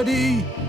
ready?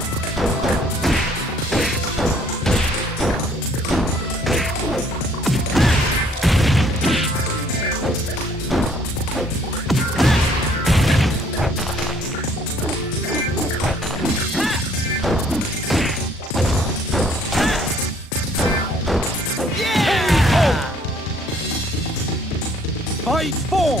Fight four!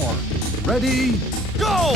Ready, go!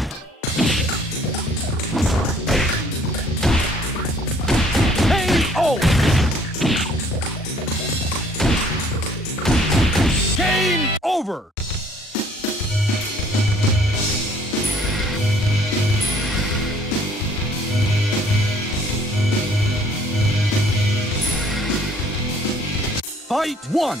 one.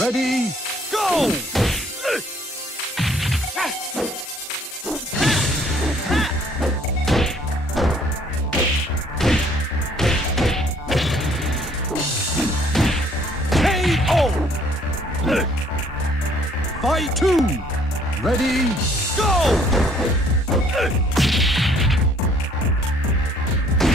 Ready, go!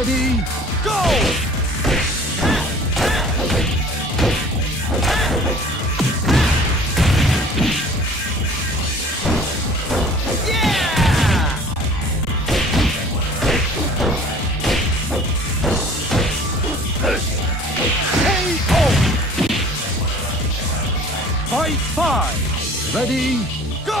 Ready, go!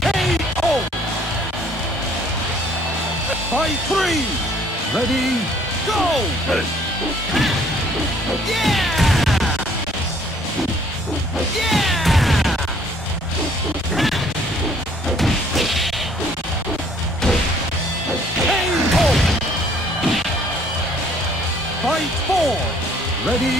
KO! By three! Ready, go! Yeah! Yeah! Fight four! Ready,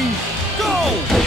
go!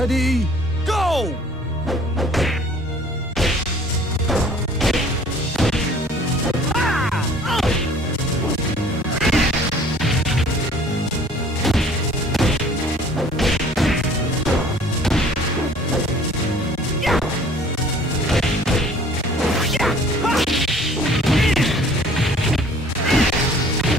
Ready?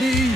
Ready?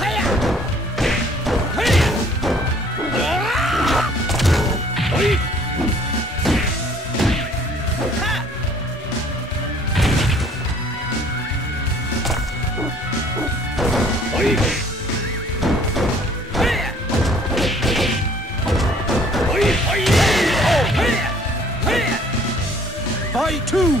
Fight two.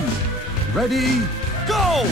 Ready, go!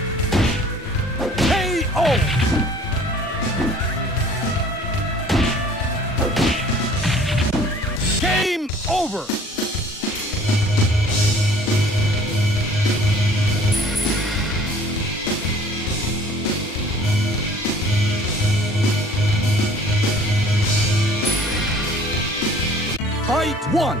One!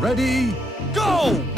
Ready, go!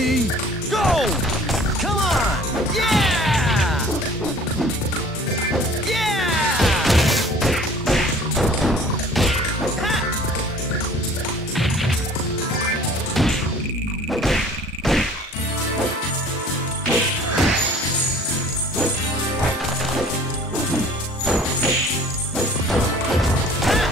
me.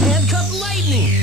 on Lightning.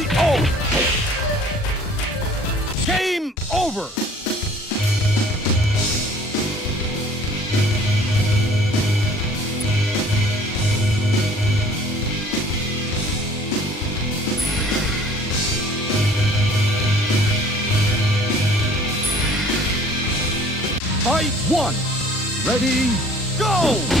Ready, go!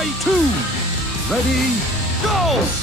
by two. Ready, go!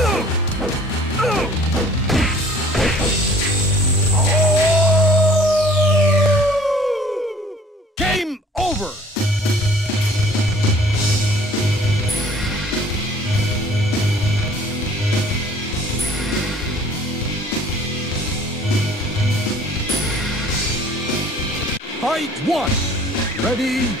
Ready,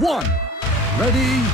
one! Ready,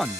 one!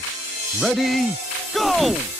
Ready, go!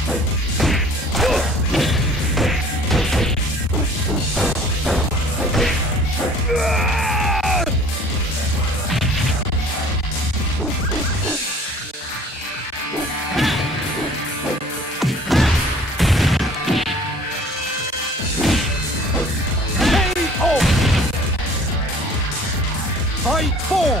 Fight four.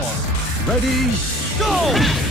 Ready, go!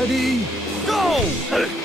Ready, go!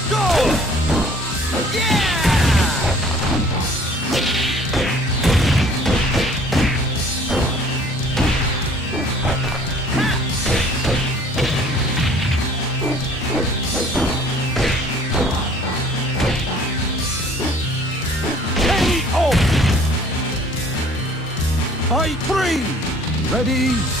Ready?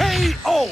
KO!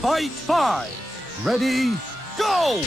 Fight 5. Ready? Go!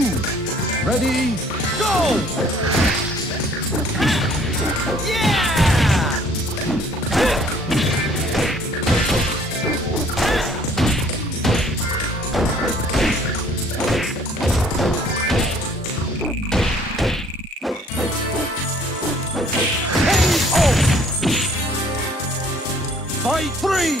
Fight three!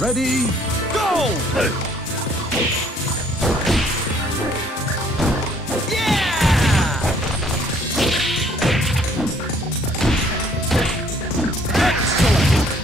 Ready, go! Yeah! Excellent!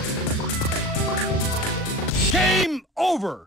Game over!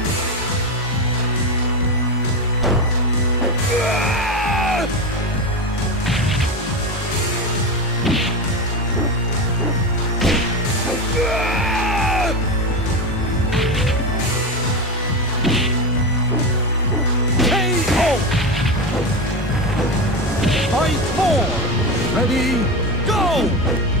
Ready, go!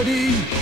Ready,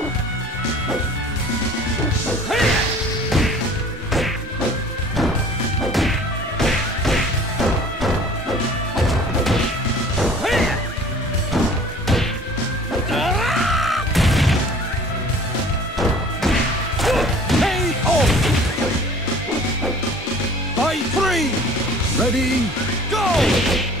go!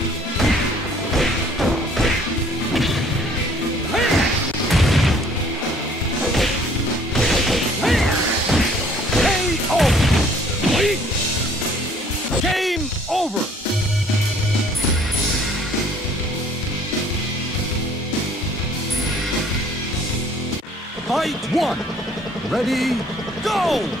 Ready, go!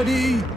Ready,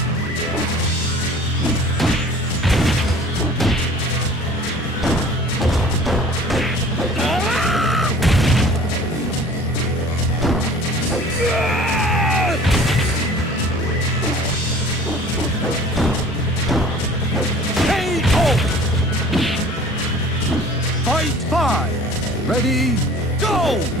Ready, go!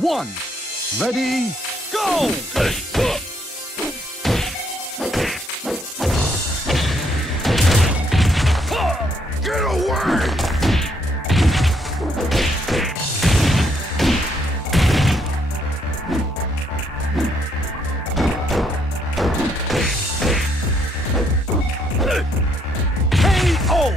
one. Ready,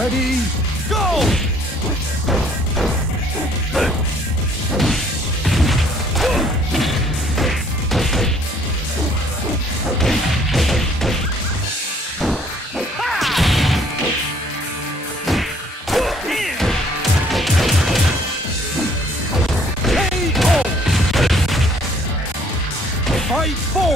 Ready, go!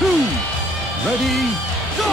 two, ready, go!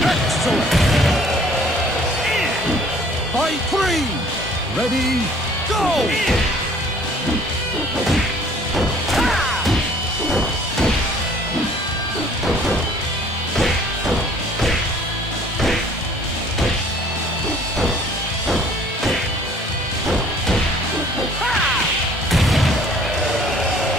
Excellent! By three, ready,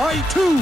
Fight two!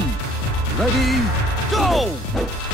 Ready, go!